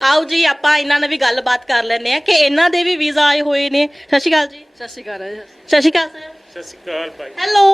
ਆਓ ਜੀ ਆਪਾਂ ਇਹਨਾਂ ਨਾਲ ਵੀ ਗੱਲਬਾਤ ਕਰ ਲੈਂਦੇ ਆ ਕਿ ਇਹਨਾਂ ਦੇ ਵੀ ਵੀਜ਼ਾ ਆਏ ਹੋਏ ਨੇ ਸਤਿ ਸ਼੍ਰੀ ਅਕਾਲ ਜੀ ਸਤਿ ਸ਼੍ਰੀ ਅਕਾਲ ਜੀ। ਸਤਿ ਸ਼੍ਰੀ ਅਕਾਲ ਸਰ ਸਤਿ ਸ਼੍ਰੀ ਅਕਾਲ ਭਾਈ हेलो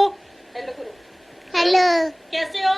हेलो करो हेलो कैसे हो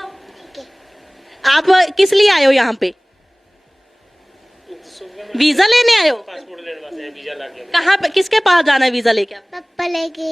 आप किस लिए आए हो यहाँ पे वीजा लेने आए हो ਪਾਸਪੋਰਟ ਲੈਣ ਵਾਸਤੇ ਵੀਜ਼ਾ ਲੱਗ ਗਿਆ कहाँ पे किसके पास जाना है वीजा लेके आप पापा लेके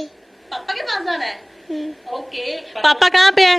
पापा के पास जाना है हम्म, ओके पापा कहाँ पे है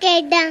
कैदा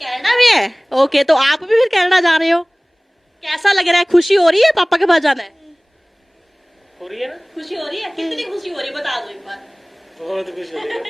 कनाडा में है ओके तो आप भी फिर कनाडा जा रहे हो कैसा लग रहा है खुशी हो रही है पापा के पास जाना है ਹੋ ਰਹੀ ਹੈ ਨਾ खुशी हो रही है कितनी खुशी हो रही है बता दो एक बार ਬਹੁਤ ਕੁਝ ਹੋ ਰਿਹਾ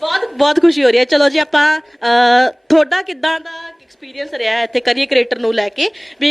ਬਹੁਤ ਬਹੁਤ ਖੁਸ਼ੀ ਹੋ ਰਹੀ ਹੈ ਚਲੋ ਜੀ ਆਪਾਂ ਅਹ, ਤੁਹਾਡਾ ਕਿੱਦਾਂ ਦਾ ਐਕਸਪੀਰੀਅੰਸ ਰਿਹਾ ਹੈ ਇੱਥੇ ਕਰੀਅਰ ਕ੍ਰੀਏਟਰ ਨੂੰ ਲੈ ਕੇ ਵੀ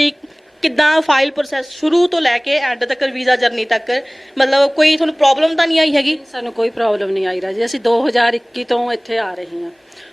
ਕਿੱਦਾਂ ਫਾਈਲ ਪ੍ਰੋਸੈਸ ਸ਼ੁਰੂ ਤੋਂ ਲੈ ਕੇ ਐਂਡ ਤੱਕ ਵੀਜ਼ਾ ਜਰਨੀ ਤੱਕ? ਮਤਲਬ ਕੋਈ ਤੁਹਾਨੂੰ ਪ੍ਰੋਬਲਮ ਤਾਂ ਨਹੀਂ ਆਈ ਹੈਗੀ? ਸਾਨੂੰ ਕੋਈ ਪ੍ਰੋਬਲਮ ਨਹੀਂ ਆਈ ਰਾਜੀ। ਅਸੀਂ 2021 ਤੋਂ ਇੱਥੇ ਆ ਰਹੇ ਹਾਂ।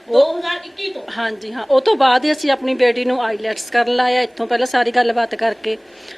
2021 ਤੋਂ? ਹਾਂਜੀ ਹਾਂ। ਉਹ ਤੋਂ ਬਾਅਦ ਹੀ ਅਸੀਂ ਆਪਣੀ ਬੇਟੀ ਨੂੰ ਆਈਲੈਟਸ ਕਰਨ ਲਾਇਆ। ਇੱਥੋਂ ਪਹਿਲਾਂ ਸਾਰੀ ਗੱਲਬਾਤ ਕਰਕੇ।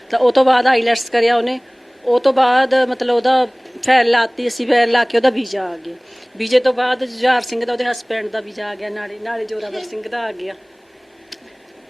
ਤਾਂ ਉਹ ਤੋਂ ਬਾਅਦ ਆਈਲੈਟਸ ਕਰਿਆ ਉਹਨੇ। ਉਹ ਤੋਂ ਬਾਅਦ ਮਤਲਬ ਉਹਦਾ ਫੈਲ ਲਾਤੀ ਅਸੀਂ ਫੈਲ ਲਾ ਕੇ ਉਹਦਾ ਵੀਜ਼ਾ ਆ ਗਿਆ। ਵੀਜ਼ੇ ਤੋਂ ਬਾਅਦ ਜੁਝਾਰ ਸਿੰਘ ਦਾ ਉਹਦੇ ਹਸਬੈਂਡ ਦਾ ਵੀਜ਼ਾ ਆ ਗਿਆ। ਨਾਲੇ ਨਾਲੇ ਜੋਰਾਵਰ ਸਿੰਘ ਦਾ ਆ ਗਿਆ।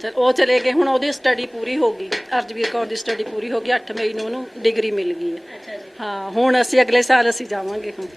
ਚਲ ਉਹ ਚਲੇ ਗਏ ਹੁਣ ਉਹਦੀ ਸਟੱਡੀ ਪੂਰੀ ਹੋ ਗਈ। ਅਰਜਵੀਰ ਕੌਰ ਦੀ ਸਟੱਡੀ ਪੂਰੀ ਹੋ ਗਈ 8 ਮਈ ਨੂੰ ਉਹਨੂੰ ਡਿਗਰੀ ਮਿਲ ਗਈ ਹੈ। ਅੱਛਾ ਜੀ। ਹਾਂ ਹੁਣ ਅਸੀਂ ਅਗਲੇ ਸਾਲ ਅਸੀਂ ਜਾਵਾਂਗੇ ਹੁਣ।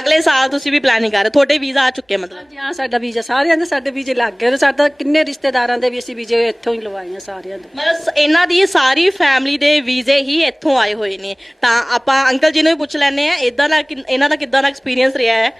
ਅਗਲੇ ਸਾਲ ਤੁਸੀਂ ਵੀ ਪਲੈਨਿੰਗ ਕਰ ਰਹੇ ਤੁਹਾਡੇ ਵੀਜ਼ਾ ਆ ਚੁੱਕੇ ਮਤਲਬ? ਹਾਂਜੀ ਹਾਂ ਸਾਡਾ ਵੀਜ਼ਾ ਸਾਰਿਆਂ ਦੇ ਸਾਡੇ ਵੀਜ਼ੇ ਲੱਗ ਗਏ। ਸਾਡਾ ਕਿੰਨੇ ਰਿਸ਼ਤੇਦਾਰਾਂ ਦੇ ਵੀ ਅਸੀਂ ਵੀਜ਼ੇ ਇੱਥੋਂ ਹੀ ਲਵਾਏ ਆ ਸਾਰਿਆਂ ਦੇ। ਮਤਲਬ ਇਹਨਾਂ ਦੀ ਸਾਰੀ ਫੈਮਿਲੀ ਦੇ ਵੀਜ਼ੇ ਹੀ ਇੱਥੋਂ ਆਏ ਹੋਏ ਨੇ। ਤਾਂ ਆਪਾਂ ਅੰਕਲ ਜੀ ਨੂੰ ਵੀ ਪੁੱਛ ਲੈਂਦੇ ਆ ਇਦਾਂ ਦਾ ਕਿੰਨ- ਇਹਨਾਂ ਦਾ ਕਿੱਦਾਂ ਦਾ ਐਕਸਪੀਰੀਅੰਸ ਰਿਹਾ ਹੈ?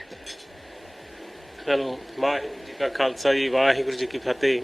ਹੈਲੋ ਵਾਹਿਗੁਰੂ ਜੀ ਕਾ ਖਾਲਸਾ ਜੀ ਵਾਹਿਗੁਰੂ ਜੀ ਕੀ ਫਤਿਹ।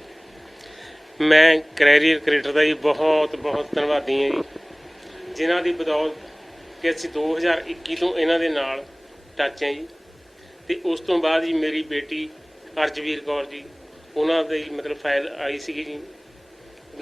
ਮੈਂ ਕੈਰੀਅਰ ਕ੍ਰੀਏਟਰ ਦਾ ਜੀ ਬਹੁਤ ਬਹੁਤ ਧੰਨਵਾਦੀ ਹਾਂ ਜੀ। ਜਿਨ੍ਹਾਂ ਦੀ ਬਦੌਲਤ ਕਿ ਅਸੀਂ 2021 ਤੋਂ ਇਹਨਾਂ ਦੇ ਨਾਲ ਟੱਚ ਹੈ ਜੀ। ਤੇ ਉਸ ਤੋਂ ਬਾਅਦ ਜੀ ਮੇਰੀ ਬੇਟੀ ਅਰਜਵੀਰ ਕੌਰ ਜੀ, ਉਹਨਾਂ ਦੀ ਮਤਲਬ ਫਾਈਲ ਆਈ ਸੀਗੀ ਜੀ,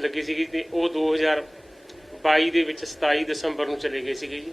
ਲੱਗੀ ਸੀਗੀ ਤੇ ਉਹ 2022 ਦੇ ਵਿੱਚ 27 ਦਸੰਬਰ ਨੂੰ ਚਲੇ ਗਏ ਸੀਗੇ ਜੀ।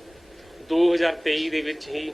2023 ਦੇ ਵਿੱਚ ਹੀ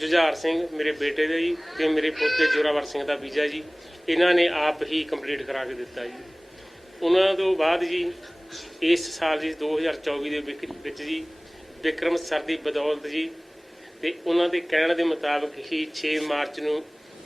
ਜੁਝਾਰ ਸਿੰਘ ਮੇਰੇ ਬੇਟੇ ਦੇ ਜੀ ਤੇ ਮੇਰੇ ਪੋਤੇ ਜੋਰਾਵਰ ਸਿੰਘ ਦਾ ਵੀਜ਼ਾ ਜੀ, ਇਹਨਾਂ ਨੇ ਆਪ ਹੀ ਕੰਪਲੀਟ ਕਰਾ ਕੇ ਦਿੱਤਾ ਜੀ। ਉਹਨਾਂ ਤੋਂ ਬਾਅਦ ਜੀ ਇਸ ਸਾਲ ਜੀ 2024 ਦੇ ਵਿਕ- ਵਿੱਚ ਜੀ ਵਿਕਰਮ ਸਰ ਦੀ ਬਦੌਲਤ ਜੀ ਤੇ ਉਹਨਾਂ ਦੇ ਕਹਿਣ ਦੇ ਮੁਤਾਬਕ ਹੀ 6 ਮਾਰਚ ਨੂੰ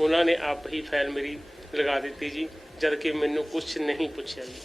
ਉਹਨਾਂ ਨੇ ਆਪ ਹੀ ਫਾਈਲ ਮੇਰੀ ਲਗਾ ਦਿੱਤੀ ਜੀ ਜਦ ਕਿ ਮੈਨੂੰ ਕੁਝ ਨਹੀਂ ਪੁੱਛਿਆ ਜੀ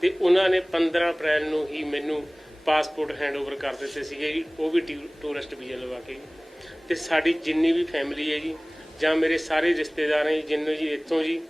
ਤੇ ਉਹਨਾਂ ਨੇ 15 ਅਪ੍ਰੈਲ ਨੂੰ ਹੀ ਮੈਨੂੰ ਪਾਸਪੋਰਟ ਹੈਂਡਓਵਰ ਕਰ ਦਿੱਤੇ ਸੀਗੇ ਜੀ ਉਹ ਵੀ ਟਿਊ- ਟੂਰਿਸਟ ਵੀਜ਼ਾ ਲਵਾ ਕੇ ਜੀ। ਤੇ ਸਾਡੀ ਜਿੰਨੀ ਵੀ ਫੈਮਿਲੀ ਹੈ ਜੀ ਜਾਂ ਮੇਰੇ ਸਾਰੇ ਰਿਸ਼ਤੇਦਾਰ ਹੈ ਜੀ, ਜਿੰਨੇ ਜੀ ਇੱਥੋਂ ਜੀ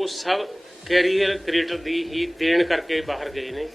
ਉਹ ਸਭ ਕੈਰੀਅਰ ਕ੍ਰੀਏਟਰ ਦੀ ਹੀ ਦੇਣ ਕਰਕੇ ਬਾਹਰ ਗਏ ਨੇ।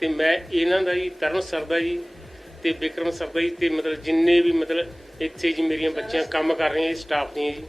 ਤੇ ਮੈਂ ਇਹਨਾਂ ਦਾ ਜੀ, ਤਰਨ ਸਰਦਾ ਜੀ ਤੇ ਵਿਕਰਮ ਸਰਦਾ ਜੀ ਤੇ ਮਤਲਬ ਜਿੰਨੇ ਵੀ ਮਤਲਬ ਇੱਥੇ ਜੀ ਮੇਰੀਆਂ ਬੱਚੀਆਂ ਕੰਮ ਕਰ ਰਹੀਆਂ ਜੀ ਸਟਾਫ ਦੀਆਂ ਜੀ,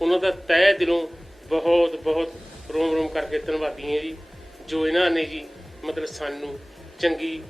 ਉਹਨਾਂ ਦਾ ਤਹਿ ਦਿਲੋਂ ਬਹੁਤ ਬਹੁਤ ਰੋਮ ਰੋਮ ਕਰਕੇ ਧੰਨਵਾਦੀ ਹਾਂ ਜੀ, ਜੋ ਇਹਨਾਂ ਨੇ ਜੀ ਮਤਲਬ ਸਾਨੂੰ ਚੰਗੀ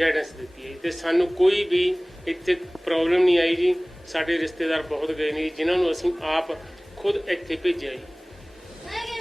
ਗਾਈਡੈਂਸ ਦਿੱਤੀ ਹੈ ਜੀ। ਤੇ ਸਾਨੂੰ ਕੋਈ ਵੀ ਇੱਥੇ ਪ੍ਰੋਬਲਮ ਨਹੀਂ ਆਈ ਜੀ, ਸਾਡੇ ਰਿਸ਼ਤੇਦਾਰ ਬਹੁਤ ਗਏ ਨੇ ਜਿਨ੍ਹਾਂ ਨੂੰ ਅਸੀਂ ਆਪ ਖੁਦ ਇੱਥੇ ਭੇਜਿਆ ਜੀ।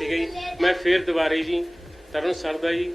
ਠੀਕ ਜੀ ਮੈਂ ਫੇਰ ਦੁਬਾਰੇ ਜੀ ਤਰਨ ਸਰਦਾ ਜੀ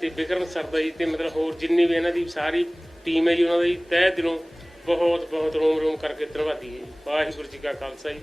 ਤੇ ਵਿਕਰਮ ਸਰਦਾ ਜੀ ਤੇ ਮਤਲਬ ਹੋਰ ਜਿੰਨੀ ਵੀ ਇਹਨਾਂ ਦੀ ਸਾਰੀ ਟੀਮ ਹੈ ਜੀ, ਉਹਨਾਂ ਦਾ ਜੀ ਤਹਿ ਦਿਲੋਂ ਬਹੁਤ ਬਹੁਤ ਰੋਮ ਰੋਮ ਕਰਕੇ ਧੰਨਵਾਦੀ ਹੈ ਜੀ। ਵਾਹਿਗੁਰੂ ਜੀ ਕਾ ਖਾਲਸਾ ਜੀ,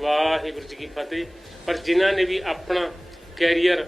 ਵਾਹਿਗੁਰੂ ਜੀ ਕੀ ਫਤਿਹ। ਪਰ ਜਿਨ੍ਹਾਂ ਨੇ ਵੀ ਆਪਣਾ ਕੈਰੀਅਰ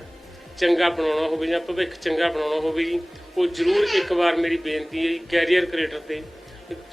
ਚੰਗਾ ਬਣਾਉਣਾ ਹੋਵੇ ਜਾਂ ਭਵਿੱਖ ਚੰਗਾ ਬਣਾਉਣਾ ਹੋਵੇ ਜੀ, ਉਹ ਜ਼ਰੂਰ ਇੱਕ ਵਾਰ ਮੇਰੀ ਬੇਨਤੀ ਹੈ ਜੀ ਕੈਰੀਅਰ ਕ੍ਰੀਏਟਰ ਤੇ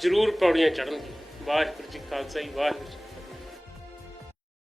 ਜ਼ਰੂਰ ਪੌੜੀਆਂ ਚੜ੍ਹਨ ਜੀ। ਵਾਹਿਗੁਰੂ ਜੀ ਖਾਲਸਾ ਜੀ, ਵਾਹਿਗੁਰੂ ਜੀ